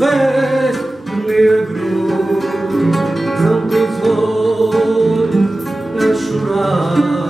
veste negro, não teus olhos a chorar.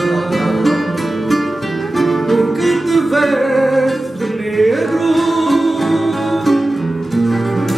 Porque te veste negro,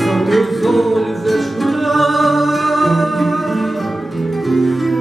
são teus olhos a chorar.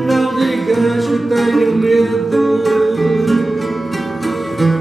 Não digas que tenho medo,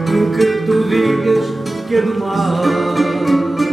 porque tu digas que é do mar.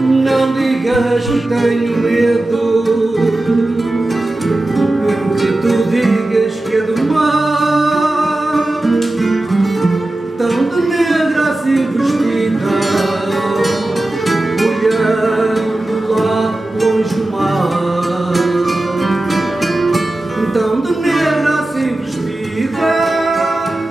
Não digas que tenho medo.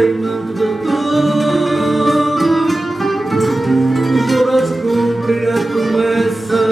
reinando de Os Juras cumprir a promessa.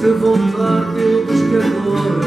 Se voltar teu pescador.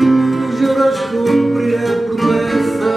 É Juras cumprir a promessa.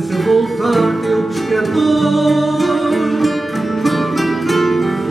Se voltar teu pescador.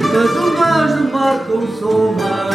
É As ondas do mar consomem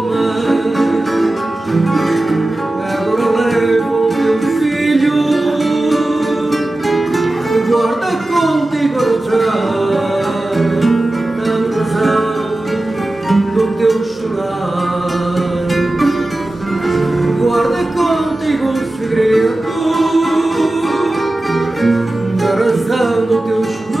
pisando teus joelhos.